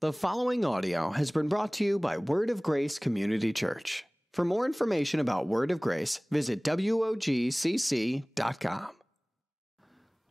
The following audio has been brought to you by Word of Grace Community Church. For more information about Word of Grace, visit WOGCC.com.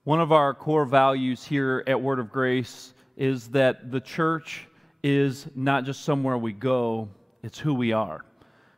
One of our core values here at Word of Grace is that the church is not just somewhere we go, it's who we are.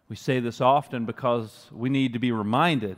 We say this often because we need to be reminded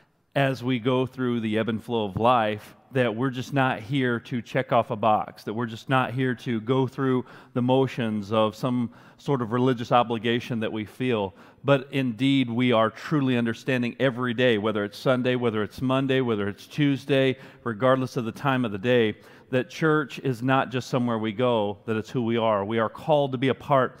as we go through the ebb and flow of life that we're just not here to check off a box, that we're just not here to go through the motions of some sort of religious obligation that we feel, but indeed we are truly understanding every day, whether it's Sunday, whether it's Monday, whether it's Tuesday, regardless of the time of the day, that church is not just somewhere we go, that it's who we are. We are called to be a part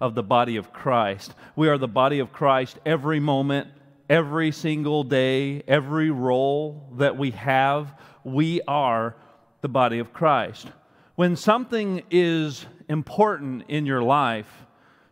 of the body of Christ. We are the body of Christ every moment every single day, every role that we have, we are the body of Christ. When something is important in your life,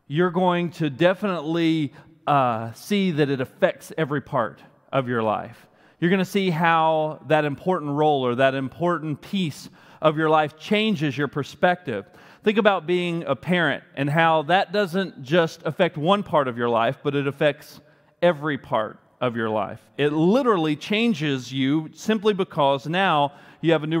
you're going to definitely uh, see that it affects every part of your life. You're going to see how that important role or that important piece of your life changes your perspective. Think about being a parent and how that doesn't just affect one part of your life, but it affects every part of your life. It literally changes you simply because now you have a new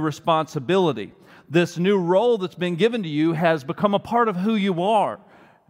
responsibility. This new role that's been given to you has become a part of who you are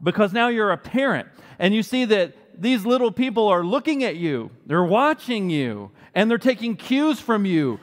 because now you're a parent and you see that these little people are looking at you, they're watching you, and they're taking cues from you,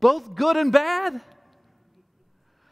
both good and bad.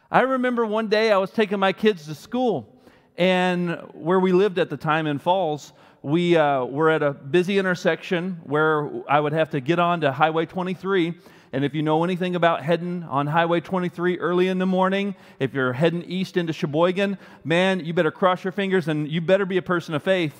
I remember one day I was taking my kids to school, and where we lived at the time in Falls, we uh, were at a busy intersection where I would have to get on to Highway 23. And if you know anything about heading on Highway 23 early in the morning, if you're heading east into Sheboygan, man, you better cross your fingers and you better be a person of faith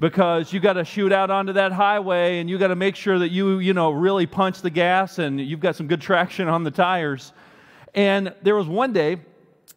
because you got to shoot out onto that highway and you got to make sure that you, you know, really punch the gas and you've got some good traction on the tires. And there was one day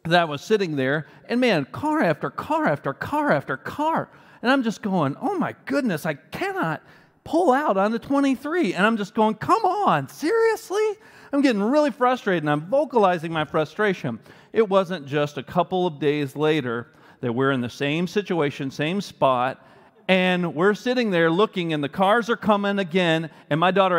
that I was sitting there, and man, car after car after car after car and I'm just going, oh my goodness, I cannot pull out on the 23. And I'm just going, come on, seriously? I'm getting really frustrated and I'm vocalizing my frustration. It wasn't just a couple of days later that we're in the same situation, same spot, and we're sitting there looking, and the cars are coming again. And my daughter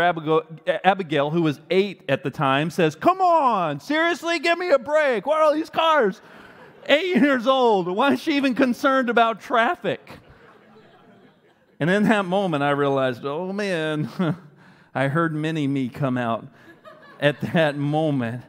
Abigail, who was eight at the time, says, Come on, seriously, give me a break. Why are all these cars? Eight years old. Why is she even concerned about traffic? And in that moment, I realized, oh man, I heard many me come out at that moment.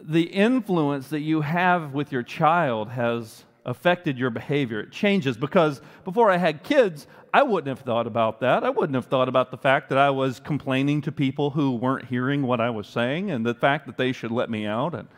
The influence that you have with your child has affected your behavior. It changes because before I had kids, I wouldn't have thought about that. I wouldn't have thought about the fact that I was complaining to people who weren't hearing what I was saying and the fact that they should let me out. And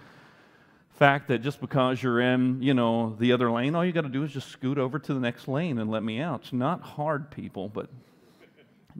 fact that just because you're in, you know, the other lane, all you got to do is just scoot over to the next lane and let me out. It's not hard, people, but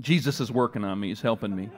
Jesus is working on me. He's helping me.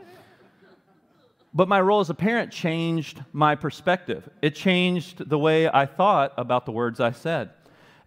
But my role as a parent changed my perspective. It changed the way I thought about the words I said.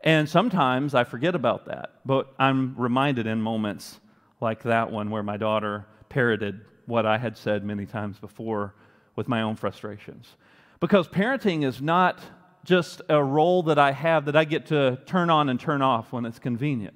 And sometimes I forget about that, but I'm reminded in moments like that one where my daughter parroted what I had said many times before with my own frustrations. Because parenting is not just a role that I have that I get to turn on and turn off when it's convenient.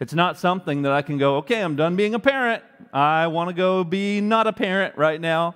It's not something that I can go, okay, I'm done being a parent. I want to go be not a parent right now.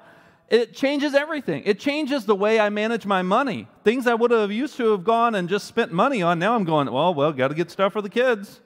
It changes everything. It changes the way I manage my money. Things I would have used to have gone and just spent money on, now I'm going, well, well, got to get stuff for the kids.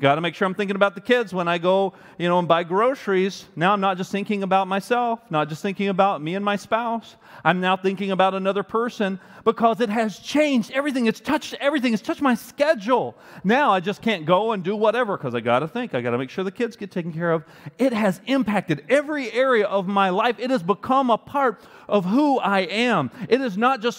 Got to make sure I'm thinking about the kids when I go, you know, and buy groceries. Now I'm not just thinking about myself, not just thinking about me and my spouse. I'm now thinking about another person because it has changed everything. It's touched everything. It's touched my schedule. Now I just can't go and do whatever because I got to think. I got to make sure the kids get taken care of. It has impacted every area of my life. It has become a part of who I am. It is not just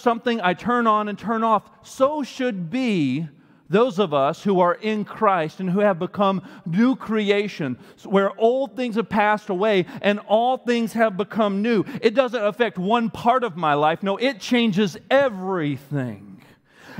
something I turn on and turn off. So should be those of us who are in Christ and who have become new creation, where old things have passed away and all things have become new. It doesn't affect one part of my life. No, it changes everything.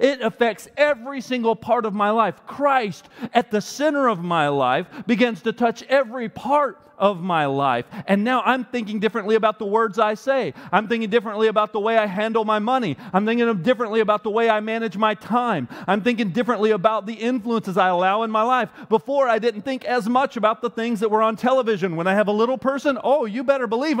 It affects every single part of my life. Christ at the center of my life begins to touch every part of my life. And now I'm thinking differently about the words I say. I'm thinking differently about the way I handle my money. I'm thinking differently about the way I manage my time. I'm thinking differently about the influences I allow in my life. Before, I didn't think as much about the things that were on television. When I have a little person, oh, you better believe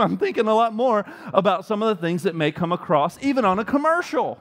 I'm thinking a lot more about some of the things that may come across, even on a commercial.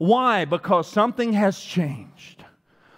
Why? Because something has changed.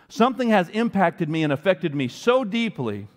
Something has impacted me and affected me so deeply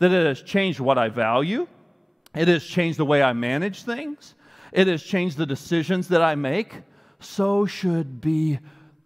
that it has changed what I value, it has changed the way I manage things, it has changed the decisions that I make. So should be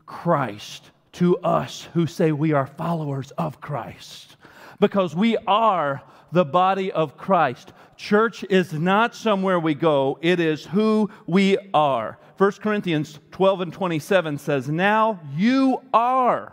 Christ to us who say we are followers of Christ. Because we are the body of Christ. Church is not somewhere we go, it is who we are. 1 Corinthians 12 and 27 says, Now you are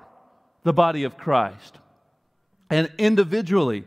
the body of Christ. And individually,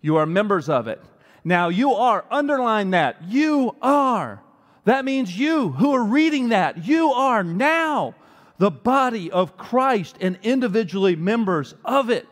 you are members of it. Now you are, underline that, you are. That means you who are reading that, you are now the body of Christ and individually members of it.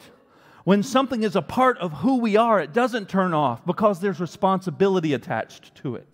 When something is a part of who we are, it doesn't turn off because there's responsibility attached to it.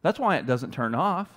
That's why it doesn't turn off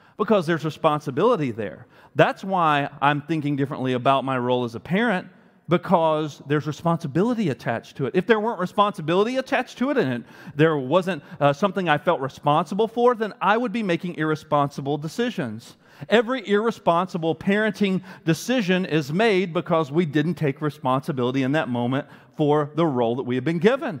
because there's responsibility there. That's why I'm thinking differently about my role as a parent because there's responsibility attached to it. If there weren't responsibility attached to it and there wasn't uh, something I felt responsible for, then I would be making irresponsible decisions. Every irresponsible parenting decision is made because we didn't take responsibility in that moment for the role that we have been given.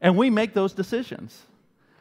And we make those decisions.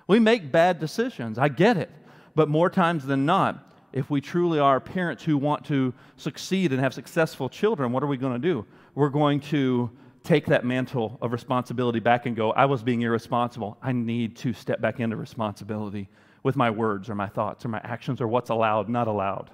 We make bad decisions. I get it. But more times than not, if we truly are parents who want to succeed and have successful children, what are we going to do? We're going to take that mantle of responsibility back and go, I was being irresponsible. I need to step back into responsibility with my words or my thoughts or my actions or what's allowed, not allowed,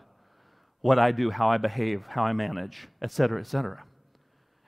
what I do, how I behave, how I manage, etc., etc.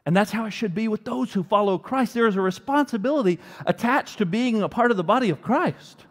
And that's how it should be with those who follow Christ. There is a responsibility attached to being a part of the body of Christ.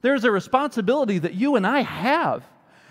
There's a responsibility that you and I have.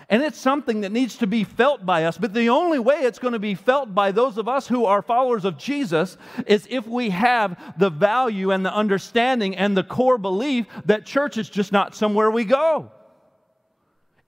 And it's something that needs to be felt by us. But the only way it's going to be felt by those of us who are followers of Jesus is if we have the value and the understanding and the core belief that church is just not somewhere we go.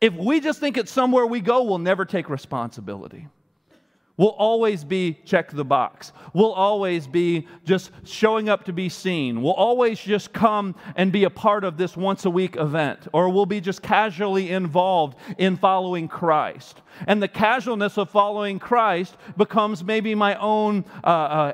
If we just think it's somewhere we go, we'll never take responsibility. We'll always be check the box. We'll always be just showing up to be seen. We'll always just come and be a part of this once a week event, or we'll be just casually involved in following Christ. And the casualness of following Christ becomes maybe my own uh, uh,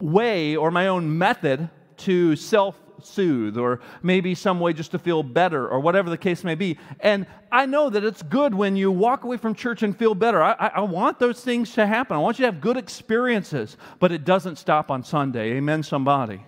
way or my own method to self soothe or maybe some way just to feel better or whatever the case may be. And I know that it's good when you walk away from church and feel better. I, I, want those things to happen. I want you to have good experiences, but it doesn't stop on Sunday. Amen, somebody.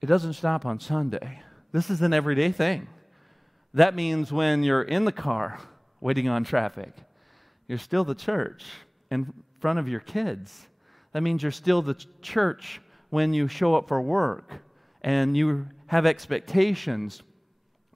It doesn't stop on Sunday. This is an everyday thing. That means when you're in the car waiting on traffic, you're still the church in front of your kids. That means you're still the church when you show up for work and you have expectations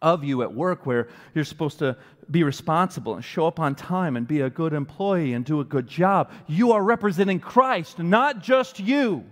of you at work where you're supposed to be responsible and show up on time and be a good employee and do a good job. You are representing Christ, not just you.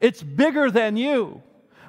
It's bigger than you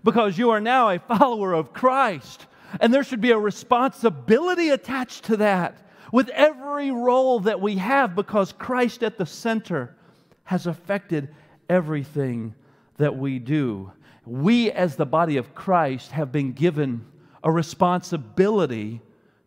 because you are now a follower of Christ. And there should be a responsibility attached to that with every role that we have because Christ at the center has affected everything that we do. We, as the body of Christ, have been given a responsibility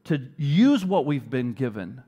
to use what we've been given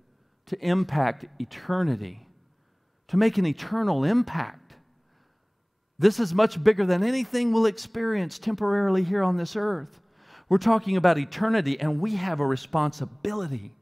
to impact eternity, to make an eternal impact. This is much bigger than anything we'll experience temporarily here on this earth. We're talking about eternity, and we have a responsibility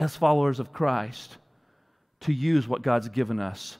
as followers of Christ to use what God's given us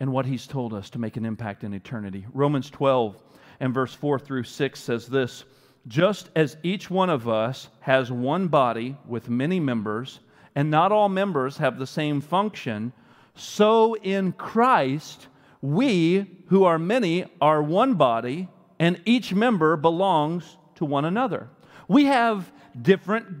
and what he's told us to make an impact in eternity. Romans 12 and verse 4 through 6 says this Just as each one of us has one body with many members, and not all members have the same function, so in Christ we, who are many, are one body, and each member belongs to one another. We have different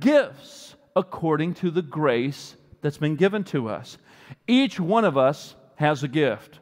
gifts according to the grace that's been given to us. Each one of us has a gift.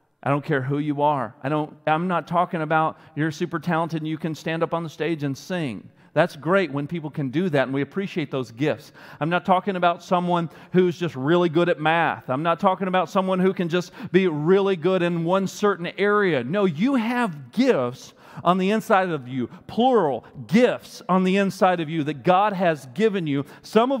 I don't care who you are. I don't, I'm not talking about you're super talented and you can stand up on the stage and sing. That's great when people can do that, and we appreciate those gifts. I'm not talking about someone who's just really good at math. I'm not talking about someone who can just be really good in one certain area. No, you have gifts on the inside of you, plural, gifts on the inside of you that God has given you, some of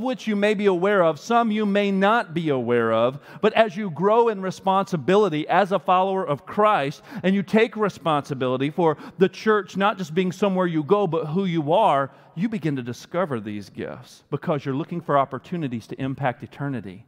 which you may be aware of, some you may not be aware of. But as you grow in responsibility as a follower of Christ and you take responsibility for the church not just being somewhere you go, but who you are, you begin to discover these gifts because you're looking for opportunities to impact eternity.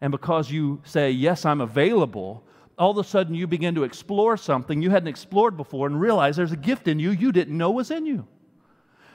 And because you say, Yes, I'm available, all of a sudden you begin to explore something you hadn't explored before and realize there's a gift in you you didn't know was in you.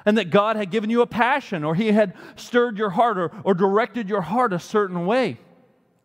And that God had given you a passion or He had stirred your heart or, or directed your heart a certain way.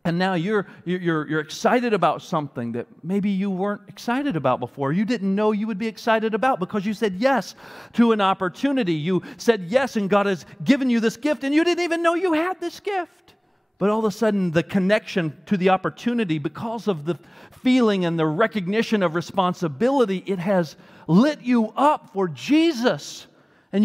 And now you're, you're, you're excited about something that maybe you weren't excited about before. You didn't know you would be excited about because you said yes to an opportunity. You said yes, and God has given you this gift, and you didn't even know you had this gift. But all of a sudden, the connection to the opportunity, because of the feeling and the recognition of responsibility, it has lit you up for Jesus. And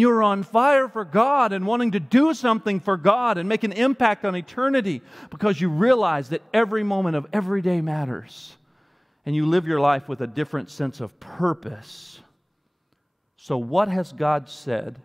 you're on fire for God and wanting to do something for God and make an impact on eternity because you realize that every moment of every day matters. And you live your life with a different sense of purpose. So, what has God said?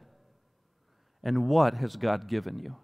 And what has God given you?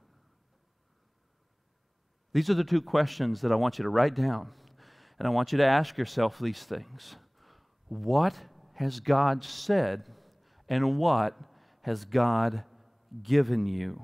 These are the two questions that I want you to write down. And I want you to ask yourself these things What has God said? And what has God given you?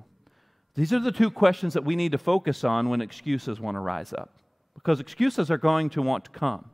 These are the two questions that we need to focus on when excuses want to rise up. Because excuses are going to want to come.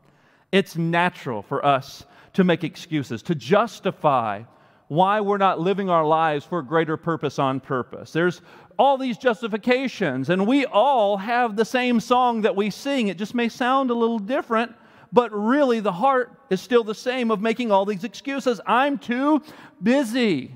It's natural for us to make excuses, to justify why we're not living our lives for a greater purpose on purpose. There's all these justifications, and we all have the same song that we sing. It just may sound a little different, but really the heart is still the same of making all these excuses. I'm too busy.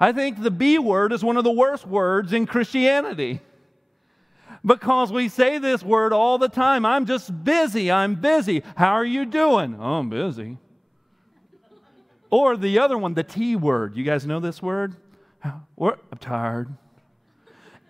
I think the B word is one of the worst words in Christianity because we say this word all the time. I'm just busy. I'm busy. How are you doing? Oh, I'm busy. Or the other one, the T word. You guys know this word? I'm tired.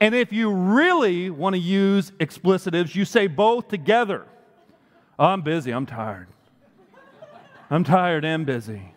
And if you really want to use explicitives, you say both together. Oh, I'm busy, I'm tired. I'm tired and busy.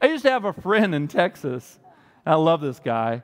I used to have a friend in Texas. I love this guy.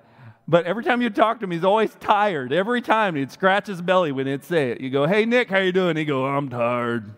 But every time you talk to him, he's always tired. Every time he'd scratch his belly when he'd say it. You go, "Hey Nick, how you doing?" He go, "I'm tired."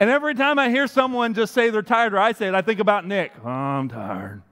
and every time I hear someone just say they're tired, or I say it, I think about Nick. Oh, I'm tired.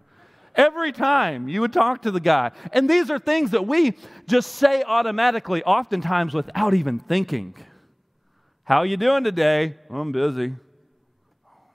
Every time you would talk to the guy. And these are things that we just say automatically, oftentimes without even thinking. How are you doing today? I'm busy.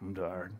I'm tired.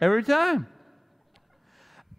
Every time.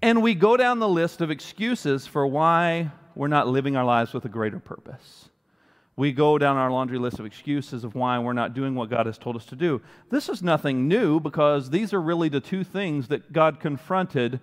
And we go down the list of excuses for why we're not living our lives with a greater purpose. We go down our laundry list of excuses of why we're not doing what God has told us to do. This is nothing new because these are really the two things that God confronted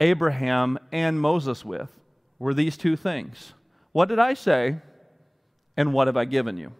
Abraham and Moses with were these two things. What did I say? And what have I given you?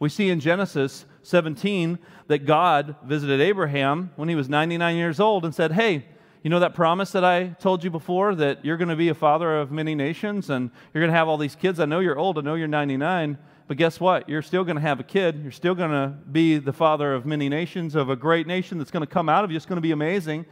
We see in Genesis 17 that God visited Abraham when he was 99 years old and said, Hey, you know that promise that I told you before that you're going to be a father of many nations and you're going to have all these kids? I know you're old, I know you're 99, but guess what? You're still going to have a kid. You're still going to be the father of many nations, of a great nation that's going to come out of you. It's going to be amazing.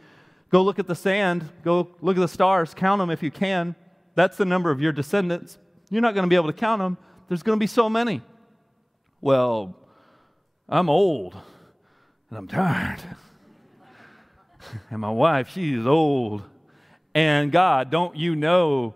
Go look at the sand, go look at the stars, count them if you can. That's the number of your descendants. You're not going to be able to count them. There's going to be so many. Well, I'm old and I'm tired. and my wife, she's old. And God, don't you know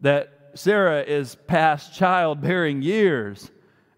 that Sarah is past childbearing years?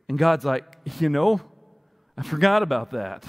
And God's like, you know, I forgot about that.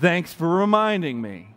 Thanks for reminding me.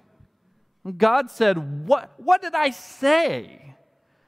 God said, What, what did I say?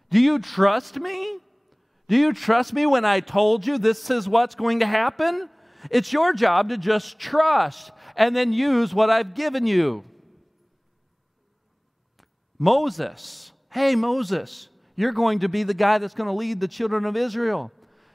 Do you trust me? Do you trust me when I told you this is what's going to happen? It's your job to just trust and then use what I've given you. Moses, hey, Moses, you're going to be the guy that's going to lead the children of Israel.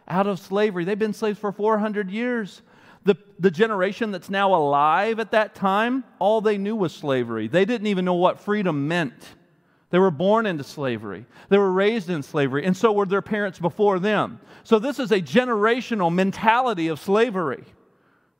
out of slavery. They've been slaves for 400 years. The, the generation that's now alive at that time, all they knew was slavery. They didn't even know what freedom meant. They were born into slavery. They were raised in slavery, and so were their parents before them. So this is a generational mentality of slavery.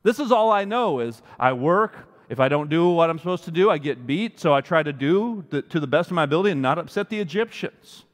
This is all I know is I work, if I don't do what I'm supposed to do, I get beat, so I try to do the, to the best of my ability and not upset the Egyptians.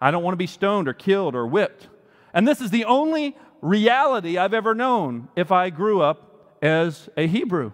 I don't want to be stoned or killed or whipped. And this is the only reality I've ever known if I grew up as a Hebrew.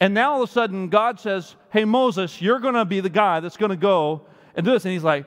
And now all of a sudden, God says, Hey, Moses, you're going to be the guy that's going to go and do this. And he's like,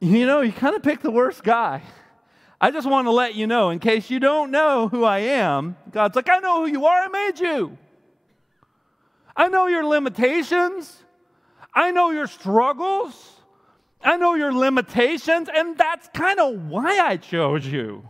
You know, you kind of picked the worst guy. I just want to let you know, in case you don't know who I am, God's like, I know who you are. I made you. I know your limitations. I know your struggles. I know your limitations. And that's kind of why I chose you.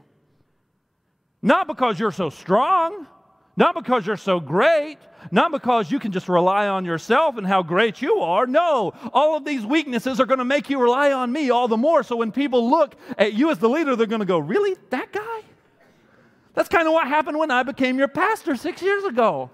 Not because you're so strong, not because you're so great, not because you can just rely on yourself and how great you are. No, all of these weaknesses are going to make you rely on me all the more. So when people look at you as the leader, they're going to go, Really? That guy? That's kind of what happened when I became your pastor six years ago.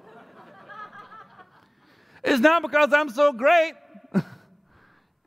It's not because I'm so great.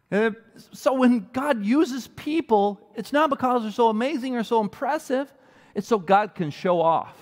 Uh, so when God uses people, it's not because they're so amazing or so impressive, it's so God can show off.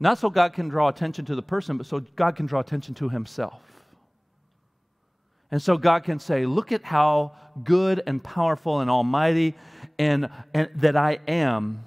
Not so God can draw attention to the person, but so God can draw attention to himself. And so God can say, Look at how good and powerful and almighty and, and that I am,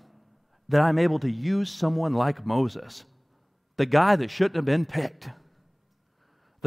that I'm able to use someone like Moses, the guy that shouldn't have been picked,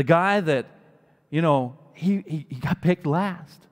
the guy that, you know, he, he, he got picked last.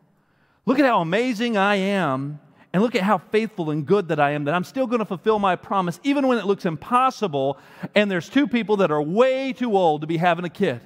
Look at how amazing I am and look at how faithful and good that I am, that I'm still going to fulfill my promise, even when it looks impossible. And there's two people that are way too old to be having a kid.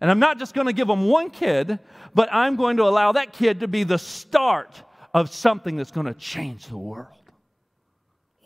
And I'm not just going to give them one kid, but I'm going to allow that kid to be the start of something that's going to change the world.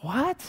What?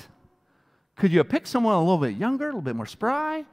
Could you picked someone a little bit younger, a little bit more spry?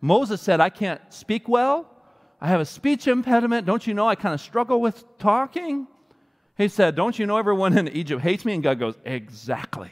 Moses said, I can't speak well. I have a speech impediment. Don't you know I kind of struggle with talking? He said, Don't you know everyone in Egypt hates me? And God goes, Exactly.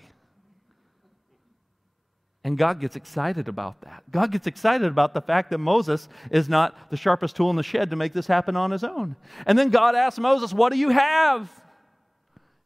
And God gets excited about that. God gets excited about the fact that Moses is not the sharpest tool in the shed to make this happen on his own. And then God asks Moses, What do you have?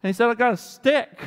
And he said, I got a stick.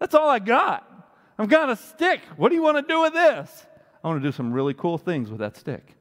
That's all I got. I've got a stick. What do you want to do with this? I want to do some really cool things with that stick.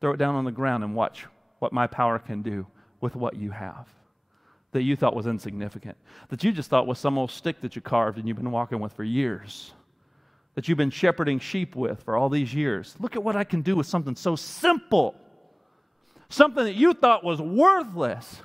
Throw it down on the ground and watch what my power can do with what you have that you thought was insignificant, that you just thought was some old stick that you carved and you've been walking with for years, that you've been shepherding sheep with for all these years. Look at what I can do with something so simple, something that you thought was worthless.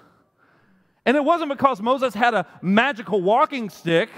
And it wasn't because Moses had a magical walking stick,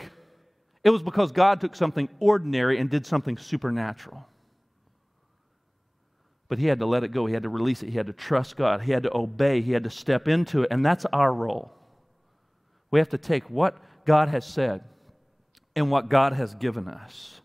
it was because God took something ordinary and did something supernatural. But he had to let it go. He had to release it. He had to trust God. He had to obey. He had to step into it. And that's our role. We have to take what God has said and what God has given us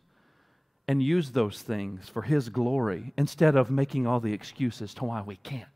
and use those things for His glory instead of making all the excuses to why we can't.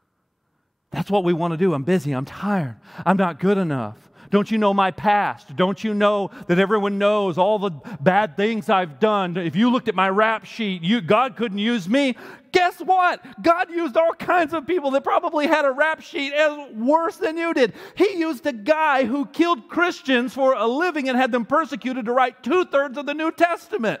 That's what we want to do. I'm busy. I'm tired. I'm not good enough. Don't you know my past? Don't you know that everyone knows all the bad things I've done? If you looked at my rap sheet, you, God couldn't use me. Guess what? God used all kinds of people that probably had a rap sheet as worse than you did. He used a guy who killed Christians for a living and had them persecuted to write two thirds of the New Testament.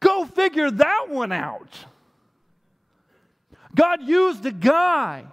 Go figure that one out. God used a guy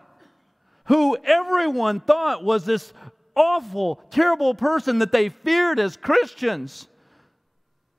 who everyone thought was this awful, terrible person that they feared as Christians,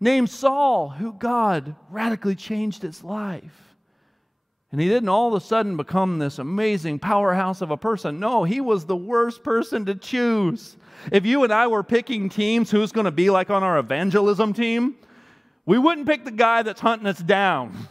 named Saul, who God radically changed his life. And he didn't all of a sudden become this amazing powerhouse of a person. No, he was the worst person to choose. If you and I were picking teams, who's going to be like on our evangelism team? We wouldn't pick the guy that's hunting us down.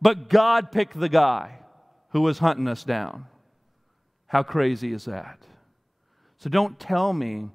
But God picked the guy who was hunting us down. How crazy is that? So don't tell me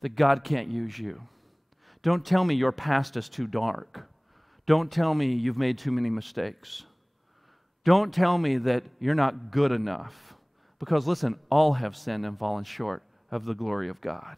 that God can't use you. Don't tell me your past is too dark. Don't tell me you've made too many mistakes. Don't tell me that you're not good enough. Because listen, all have sinned and fallen short of the glory of God.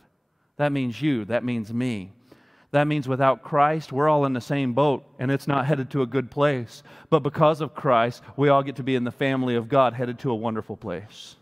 That means you. That means me. That means without Christ, we're all in the same boat and it's not headed to a good place. But because of Christ, we all get to be in the family of God, headed to a wonderful place.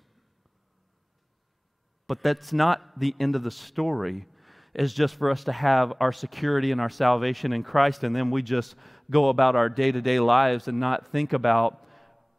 But that's not the end of the story, is just for us to have our security and our salvation in Christ, and then we just go about our day to day lives and not think about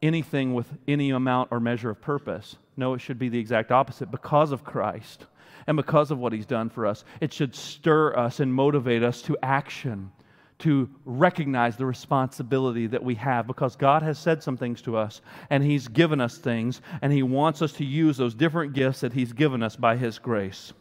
anything with any amount or measure of purpose. No, it should be the exact opposite. Because of Christ and because of what He's done for us, it should stir us and motivate us to action, to recognize the responsibility that we have because God has said some things to us and He's given us things and He wants us to use those different gifts that He's given us by His grace.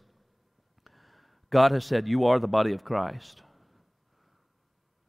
God has said, You are the body of Christ.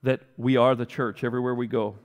That we are the church everywhere we go.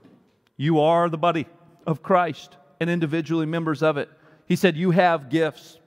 You are the body of Christ and individually members of it. He said, You have gifts,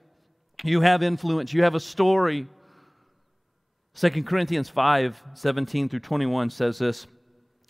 you have influence, you have a story. 2 Corinthians 5 17 through 21 says this.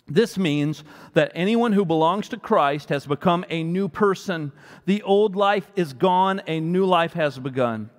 This means that anyone who belongs to Christ has become a new person. The old life is gone, a new life has begun.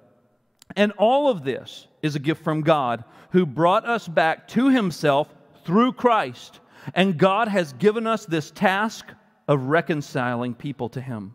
And all of this is a gift from God who brought us back to himself through Christ. And God has given us this task of reconciling people to him.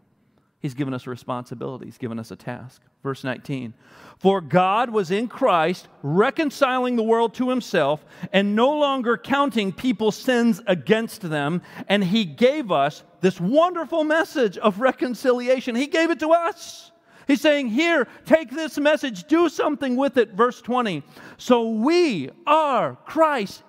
He's given us a responsibility, He's given us a task. Verse 19 For God was in Christ reconciling the world to Himself and no longer counting people's sins against them. And He gave us this wonderful message of reconciliation. He gave it to us. He's saying, Here, take this message, do something with it. Verse 20. So we are Christ's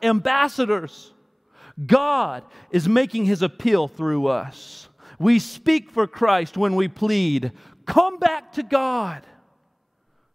ambassadors. God is making his appeal through us. We speak for Christ when we plead, Come back to God.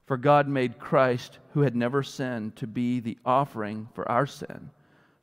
For God made Christ, who had never sinned, to be the offering for our sin,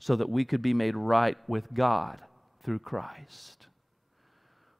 so that we could be made right with God through Christ.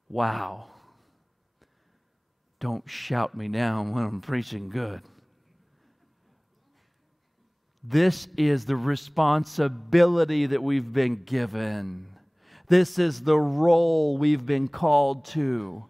Wow. Don't shout me down when I'm preaching good. This is the responsibility that we've been given. This is the role we've been called to.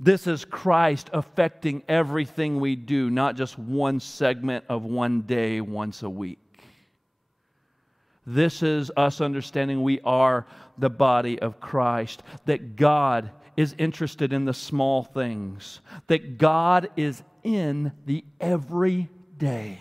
This is Christ affecting everything we do, not just one segment of one day once a week. This is us understanding we are the body of Christ, that God is interested in the small things, that God is in the everyday.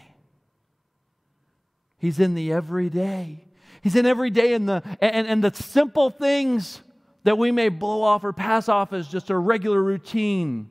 He's in the everyday. He's in every day in the and, and the simple things that we may blow off or pass off as just a regular routine.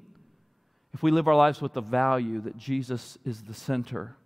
If we live our lives with the value that Jesus is the center,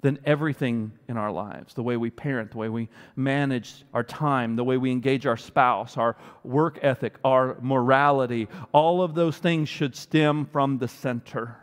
then everything in our lives the way we parent, the way we manage our time, the way we engage our spouse, our work ethic, our morality all of those things should stem from the center.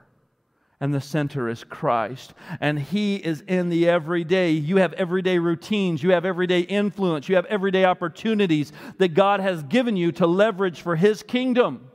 And the center is Christ. And He is in the everyday. You have everyday routines, you have everyday influence, you have everyday opportunities that God has given you to leverage for His kingdom.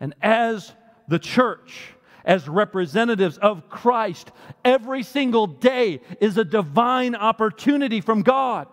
And as the church, as representatives of Christ. Every single day is a divine opportunity from God.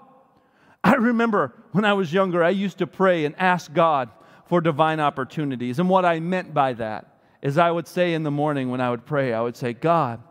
I remember when I was younger, I used to pray and ask God for divine opportunities. And what I meant by that is I would say in the morning when I would pray, I would say, God,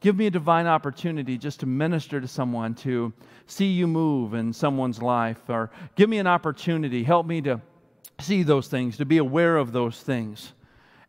give me a divine opportunity just to minister to someone, to see you move in someone's life, or give me an opportunity, help me to see those things, to be aware of those things.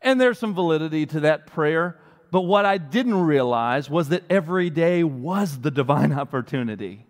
And there's some validity to that prayer. But what I didn't realize was that every day was the divine opportunity.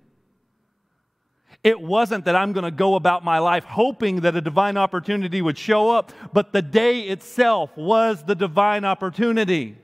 It wasn't that I'm going to go about my life hoping that a divine opportunity would show up, but the day itself was the divine opportunity.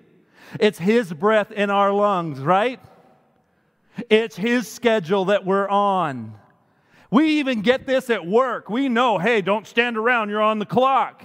It's His breath in our lungs, right? It's His schedule that we're on. We even get this at work. We know, hey, don't stand around, you're on the clock.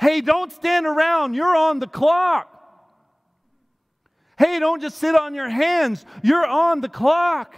Hey, don't stand around. You're on the clock. Hey, don't just sit on your hands. You're on the clock.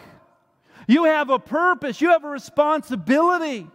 You have a purpose, you have a responsibility.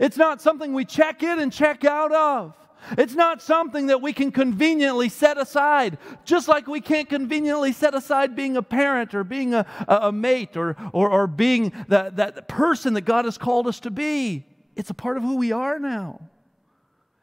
It's not something we check in and check out of. It's not something that we can conveniently set aside, just like we can't conveniently set aside being a parent or being a, a, a mate or, or, or being that, that person that God has called us to be. It's a part of who we are now.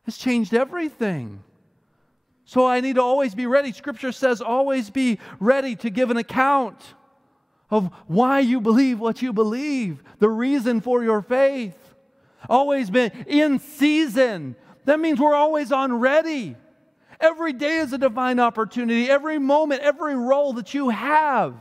It's changed everything. So I need to always be ready. Scripture says, always be ready to give an account of why you believe what you believe, the reason for your faith. Always been in season. That means we're always on ready. Every day is a divine opportunity. Every moment, every role that you have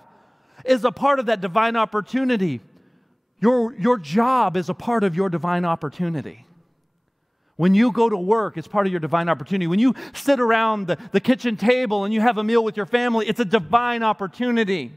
is a part of that divine opportunity. Your, your job is a part of your divine opportunity. When you go to work, it's part of your divine opportunity. When you sit around the, the kitchen table and you have a meal with your family, it's a divine opportunity.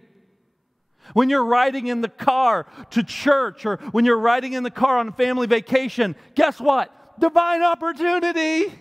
When you're riding in the car to church or when you're riding in the car on a family vacation, guess what? Divine opportunity.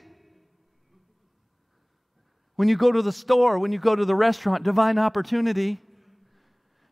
When you go to the store, when you go to the restaurant, divine opportunity.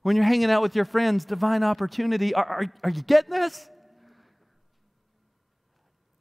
When you're hanging out with your friends, divine opportunity. Are, are, are you getting this?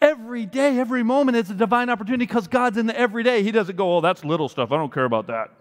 Every day, every moment, is a divine opportunity because God's in the everyday. He doesn't go, oh, that's little stuff. I don't care about that.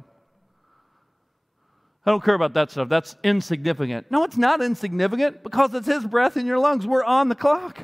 I don't care about that stuff. That's insignificant. No, it's not insignificant because it's His breath in your lungs. We're on the clock.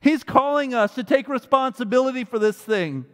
He's calling us to take responsibility for this thing.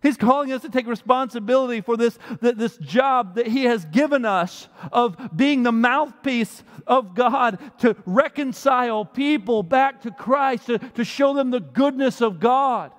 He's calling us to take responsibility for this, this job that He has given us of being the mouthpiece of God to reconcile people back to Christ, to, to show them the goodness of God,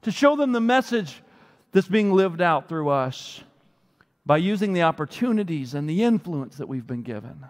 to show them the message that's being lived out through us by using the opportunities and the influence that we've been given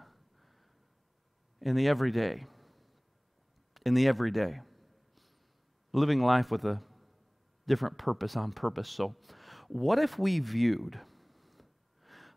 in the everyday. In the everyday. Living life with a different purpose on purpose. So, what if we viewed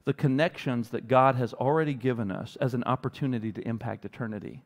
the connections that God has already given us as an opportunity to impact eternity?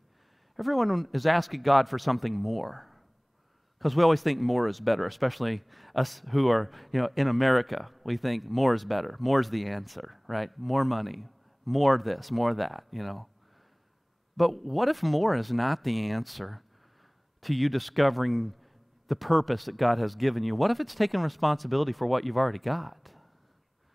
Everyone is asking God for something more. Because we always think more is better, especially us who are, you know, in America. We think more is better. More is the answer, right? More money, more this, more that, you know. But what if more is not the answer to you discovering the purpose that God has given you? What if it's taking responsibility for what you've already got?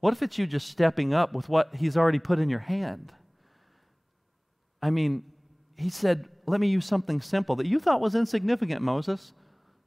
What if it's you just stepping up with what He's already put in your hand? I mean, He said, Let me use something simple that you thought was insignificant, Moses.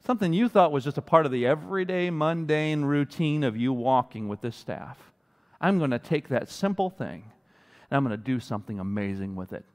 Something you thought was just a part of the everyday, mundane routine of you walking with this staff. I'm going to take that simple thing and I'm going to do something amazing with it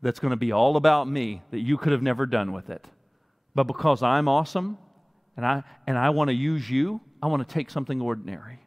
that's going to be all about me that you could have never done with it. But because I'm awesome and I, and I want to use you, I want to take something ordinary.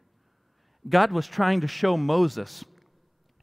God was trying to show Moses,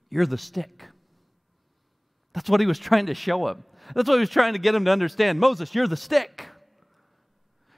you're the stick. That's what he was trying to show him. That's what he was trying to get him to understand. Moses, you're the stick.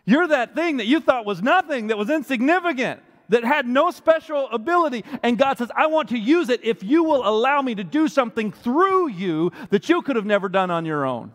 You're that thing that you thought was nothing, that was insignificant, that had no special ability. And God says, I want to use it if you will allow me to do something through you that you could have never done on your own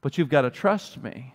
but you've got to trust me.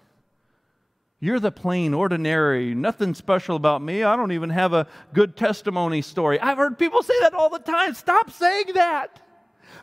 You're the plain, ordinary, nothing special about me. I don't even have a good testimony story. I've heard people say that all the time. Stop saying that.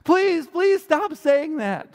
Please, please stop saying that.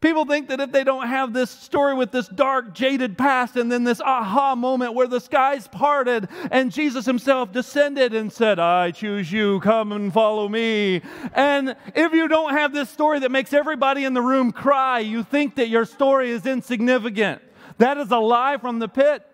People think that if they don't have this story with this dark, jaded past and then this aha moment where the skies parted and Jesus himself descended and said, I choose you, come and follow me. And if you don't have this story that makes everybody in the room cry, you think that your story is insignificant. That is a lie from the pit.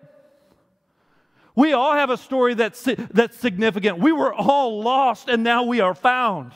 We all have a story that's, that's significant. We were all lost and now we are found.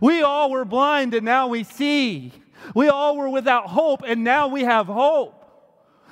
We all were blind and now we see. We all were without hope, and now we have hope.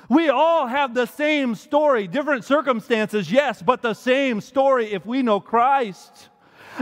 We all have the same story, different circumstances, yes, but the same story if we know Christ.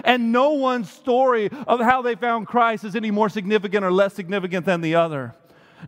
And no one's story of how they found Christ is any more significant or less significant than the other.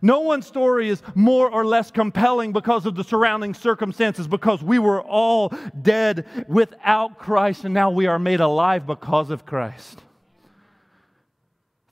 No one's story is more or less compelling because of the surrounding circumstances, because we were all dead without Christ and now we are made alive because of Christ.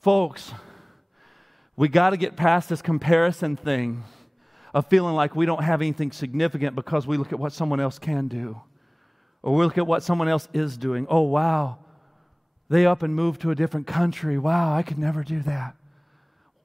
Folks, we got to get past this comparison thing of feeling like we don't have anything significant because we look at what someone else can do or we look at what someone else is doing. Oh, wow, they up and moved to a different country. Wow, I could never do that.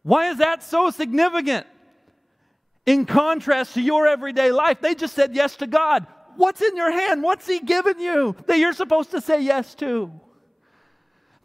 Why is that so significant? In contrast to your everyday life, they just said yes to God. What's in your hand? What's He given you that you're supposed to say yes to?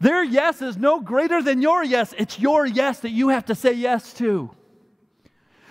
Their yes is no greater than your yes. It's your yes that you have to say yes to.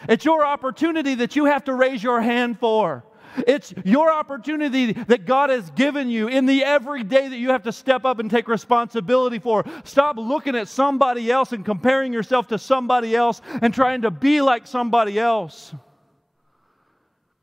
It's your opportunity that you have to raise your hand for. It's your opportunity that God has given you in the everyday that you have to step up and take responsibility for. Stop looking at somebody else and comparing yourself to somebody else and trying to be like somebody else.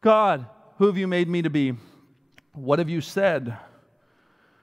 God, who have you made me to be? What have you said?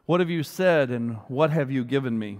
What have you said and what have you given me?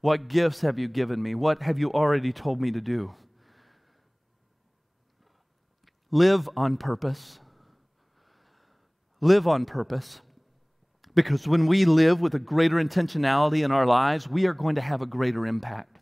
What gifts have you given me? What have you already told me to do? Live on purpose. Live on purpose. Because when we live with a greater intentionality in our lives, we are going to have a greater impact.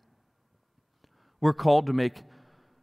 We're called to make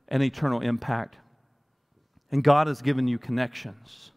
an eternal impact. And God has given you connections.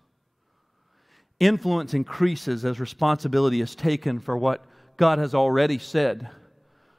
Influence increases as responsibility is taken for what God has already said.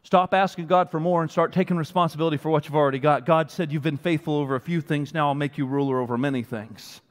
Stop asking God for more and start taking responsibility for what you've already got. God said, You've been faithful over a few things, now I'll make you ruler over many things.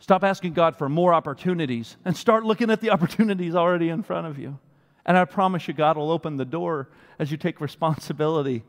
Stop asking God for more opportunities and start looking at the opportunities already in front of you. And I promise you, God will open the door as you take responsibility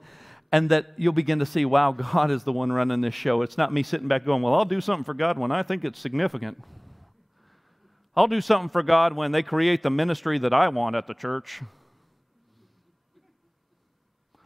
and that you'll begin to see, wow, God is the one running this show. It's not me sitting back going, well, I'll do something for God when I think it's significant. I'll do something for God when they create the ministry that I want at the church.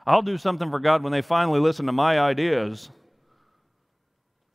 I'll do something for God when they finally listen to my ideas.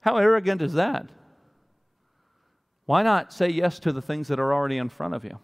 How arrogant is that? Why not say yes to the things that are already in front of you?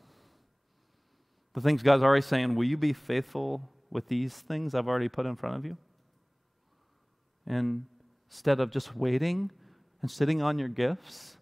The things God's already saying, Will you be faithful with these things I've already put in front of you? And instead of just waiting and sitting on your gifts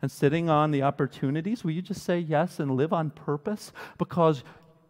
and sitting on the opportunities, will you just say yes and live on purpose? Because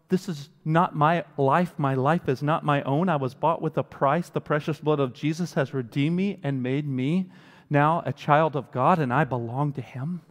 this is not my life. My life is not my own. I was bought with a price. The precious blood of Jesus has redeemed me and made me now a child of God, and I belong to Him.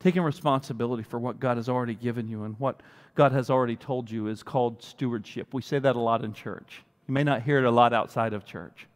Taking responsibility for what God has already given you and what God has already told you is called stewardship. We say that a lot in church. You may not hear it a lot outside of church,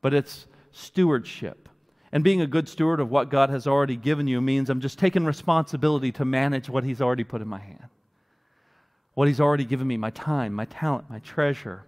but it's stewardship. And being a good steward of what God has already given you means I'm just taking responsibility to manage what He's already put in my hand. What He's already given me my time, my talent, my treasure.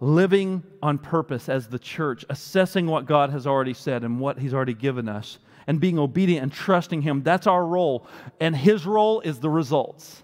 Living on purpose as the church, assessing what God has already said and what He's already given us, and being obedient and trusting Him. That's our role. And His role is the results.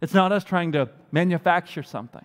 It's not us trying to manufacture something,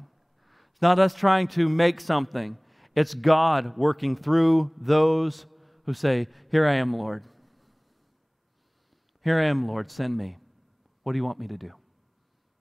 it's not us trying to make something. It's God working through those who say, Here I am, Lord. Here I am, Lord, send me. What do you want me to do?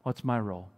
What's my role?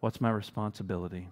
What's my responsibility?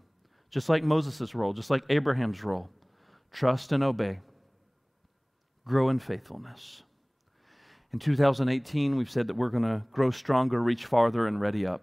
Just like Moses' role, just like Abraham's role, trust and obey, grow in faithfulness. In 2018, we've said that we're going to grow stronger, reach farther, and ready up.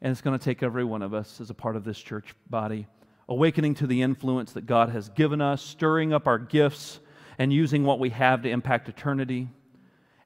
And it's going to take every one of us as a part of this church body, awakening to the influence that God has given us, stirring up our gifts, and using what we have to impact eternity.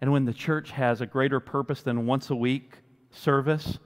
And when the church has a greater purpose than once a week service,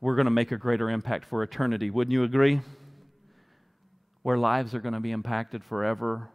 we're going to make a greater impact for eternity. Wouldn't you agree? Where lives are going to be impacted forever,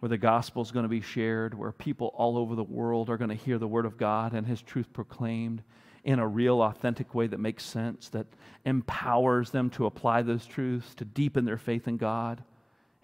where the gospel is going to be shared, where people all over the world are going to hear the word of God and his truth proclaimed in a real, authentic way that makes sense, that empowers them to apply those truths, to deepen their faith in God.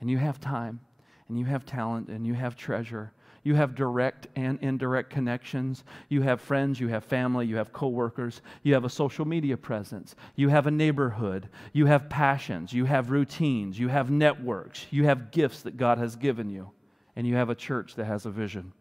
And you have time and you have talent and you have treasure. You have direct and indirect connections. You have friends, you have family, you have coworkers, you have a social media presence, you have a neighborhood, you have passions, you have routines, you have networks, you have gifts that God has given you, and you have a church that has a vision.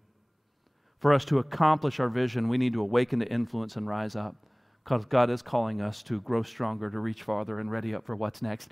For us to accomplish our vision, we need to awaken to influence and rise up because God is calling us to grow stronger, to reach farther, and ready up for what's next.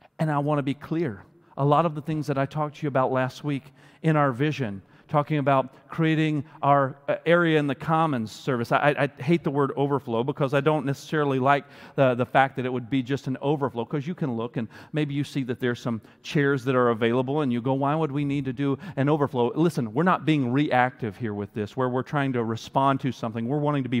And I want to be clear a lot of the things that I talked to you about last week in our vision, talking about creating our uh, area in the commons service. I, I, hate the word overflow because I don't necessarily like the, the fact that it would be just an overflow because you can look and maybe you see that there's some chairs that are available and you go, why would we need to do an overflow? Listen, we're not being reactive here with this where we're trying to respond to something. We're wanting to be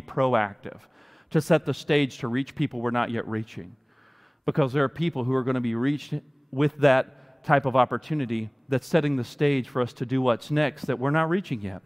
proactive to set the stage to reach people we're not yet reaching because there are people who are going to be reached with that type of opportunity that's setting the stage for us to do what's next that we're not reaching yet.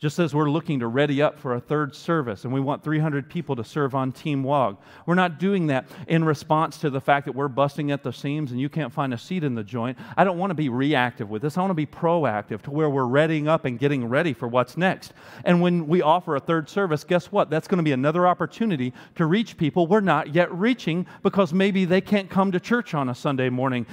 Just as we're looking to ready up for a third service and we want 300 people to serve on Team WOG, we're not doing that in response to the fact that we're busting at the seams and you can't find a seat in the joint. I don't want to be reactive with this. I want to be proactive to where we're readying up and getting ready for what's next. And when we offer a third service, guess what? That's going to be another opportunity to reach people we're not yet reaching because maybe they can't come to church on a Sunday morning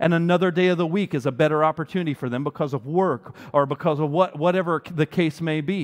and another day of the week is a better opportunity for them because of work or because of what, whatever the case may be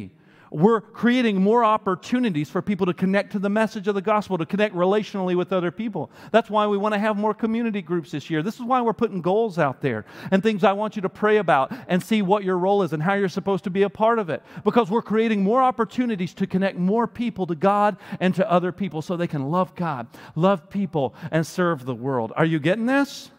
we're creating more opportunities for people to connect to the message of the gospel, to connect relationally with other people. That's why we want to have more community groups this year. This is why we're putting goals out there and things I want you to pray about and see what your role is and how you're supposed to be a part of it. Because we're creating more opportunities to connect more people to God and to other people so they can love God, love people, and serve the world. Are you getting this?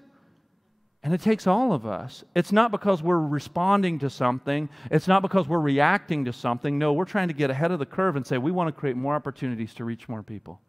And it takes all of us. It's not because we're responding to something, it's not because we're reacting to something. No, we're trying to get ahead of the curve and say we want to create more opportunities to reach more people.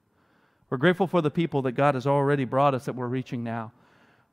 We're grateful for the people that God has already brought us that we're reaching now.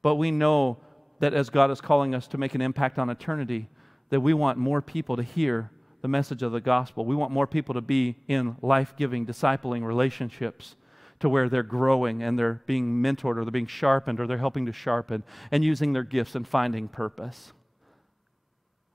But we know that as God is calling us to make an impact on eternity, that we want more people to hear the message of the gospel. We want more people to be in life giving, discipling relationships to where they're growing and they're being mentored or they're being sharpened or they're helping to sharpen and using their gifts and finding purpose.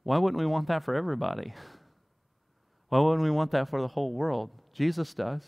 Why wouldn't we want that for everybody? Why wouldn't we want that for the whole world? Jesus does.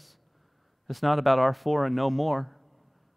It's not about our four and no more.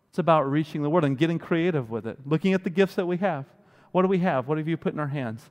It's about reaching the world and getting creative with it, looking at the gifts that we have. What do we have? What have you put in our hands?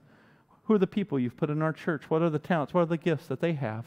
Who are the people you've put in our church? What are the talents? What are the gifts that they have?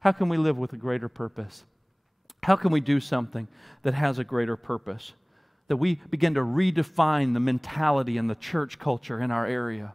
How can we live with a greater purpose? How can we do something that has a greater purpose? That we begin to redefine the mentality and the church culture in our area.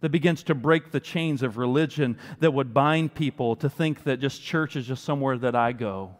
That begins to break the chains of religion that would bind people to think that just church is just somewhere that I go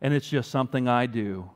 and it's just something I do.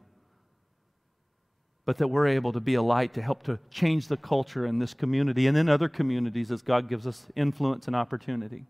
But that we're able to be a light to help to change the culture in this community and in other communities as God gives us influence and opportunity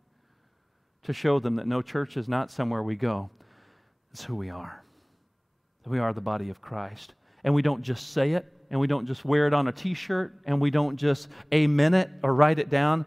to show them that no church is not somewhere we go, it's who we are. We are the body of Christ. And we don't just say it, and we don't just wear it on a t shirt, and we don't just amen it or write it down,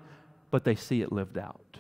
but they see it lived out.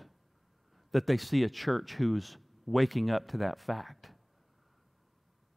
That they see a church who's waking up to that fact.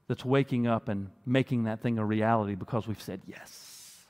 That's waking up and making that thing a reality because we've said yes.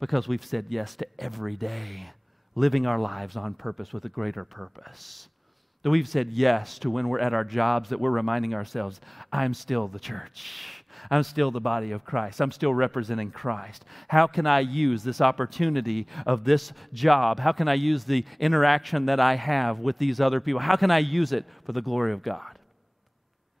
Because we've said yes to every day, living our lives on purpose with a greater purpose. That we've said yes to when we're at our jobs, that we're reminding ourselves, I'm still the church. I'm still the body of Christ. I'm still representing Christ. How can I use this opportunity of this job? How can I use the interaction that I have with these other people? How can I use it for the glory of God?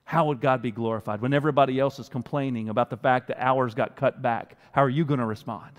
How would God be glorified when everybody else is complaining about the fact that hours got cut back? How are you going to respond?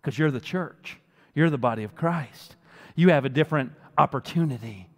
Because you're the church, you're the body of Christ. You have a different opportunity.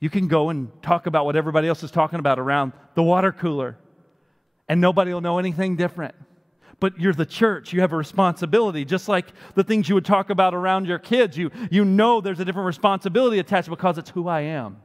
You can go and talk about what everybody else is talking about around the water cooler, and nobody will know anything different. But you're the church. You have a responsibility, just like the things you would talk about around your kids. You, you know there's a different responsibility attached because it's who I am.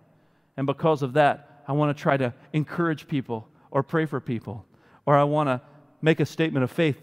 And because of that, I want to try to encourage people or pray for people, or I want to make a statement of faith,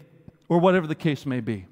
or whatever the case may be,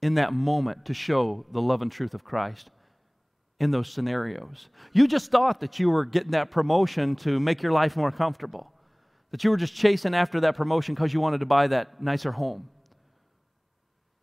in that moment to show the love and truth of Christ in those scenarios. You just thought that you were getting that promotion to make your life more comfortable, that you were just chasing after that promotion because you wanted to buy that nicer home.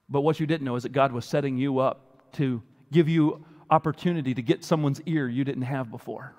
But what you didn't know is that God was setting you up to give you opportunity to get someone's ear you didn't have before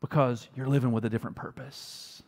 because you're living with a different purpose.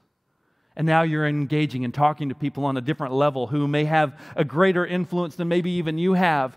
And now you're engaging and talking to people on a different level who may have a greater influence than maybe even you have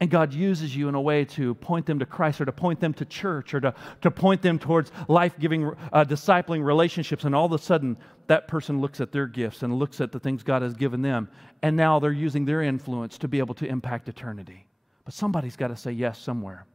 and God uses you in a way to point them to Christ or to point them to church or to, to point them towards life giving, uh, discipling relationships. And all of a sudden, that person looks at their gifts and looks at the things God has given them. And now they're using their influence to be able to impact eternity. But somebody's got to say yes somewhere.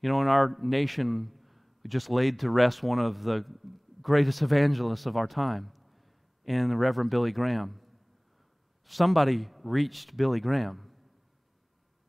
You know, in our nation, we just laid to rest one of the greatest evangelists of our time in the Reverend Billy Graham. Somebody reached Billy Graham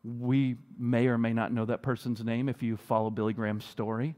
we may or may not know that person's name if you follow Billy Graham's story.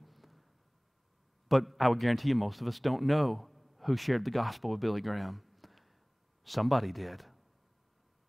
But I would guarantee you most of us don't know who shared the gospel with Billy Graham. Somebody did.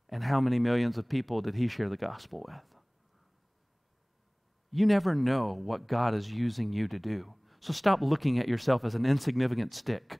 And how many millions of people did he share the gospel with? You never know what God is using you to do. So stop looking at yourself as an insignificant stick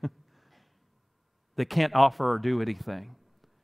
that can't offer or do anything.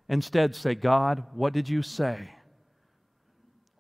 Instead, say, God, what did you say?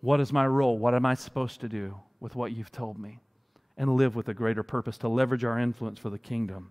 What is my role? What am I supposed to do with what you've told me? And live with a greater purpose to leverage our influence for the kingdom.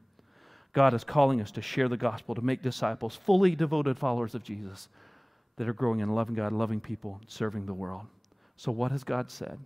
God is calling us to share the gospel, to make disciples, fully devoted followers of Jesus that are growing in loving God, loving people, serving the world. So, what has God said?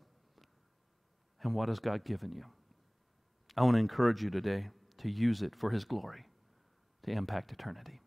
And what has God given you? I want to encourage you today to use it for His glory, to impact eternity.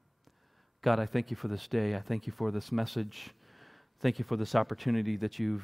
God, I thank you for this day. I thank you for this message. Thank you for this opportunity that you've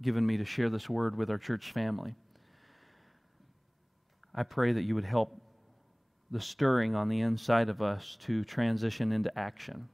given me to share this word with our church family. I pray that you would help the stirring on the inside of us to transition into action.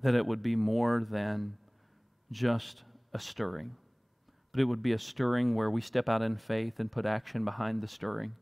That it would be more than just a stirring, but it would be a stirring where we step out in faith and put action behind the stirring.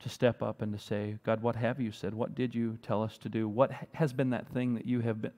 To step up and to say, God, what have you said? What did you tell us to do? What has been that thing that you have been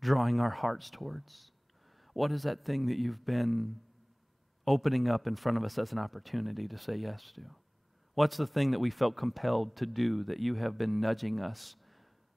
drawing our hearts towards? What is that thing that you've been opening up in front of us as an opportunity to say yes to? What's the thing that we felt compelled to do that you have been nudging us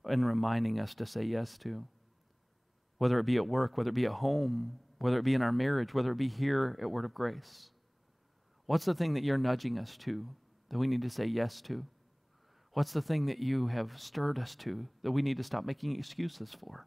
and reminding us to say yes to? Whether it be at work, whether it be at home, whether it be in our marriage, whether it be here at Word of Grace. What's the thing that you're nudging us to that we need to say yes to? What's the thing that you have stirred us to that we need to stop making excuses for?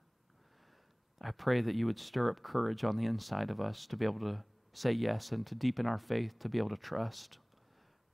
I pray that you would stir up courage on the inside of us to be able to say yes and to deepen our faith, to be able to trust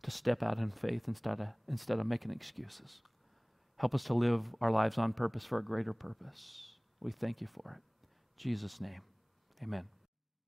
to step out in faith instead of, instead of making excuses. Help us to live our lives on purpose for a greater purpose. We thank you for it. In Jesus' name, amen.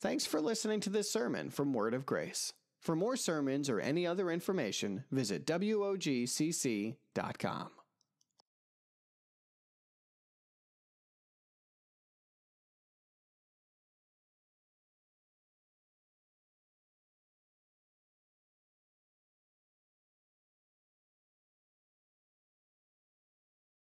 Thanks for listening to this sermon from Word of Grace. For more sermons or any other information, visit WOGCC.com.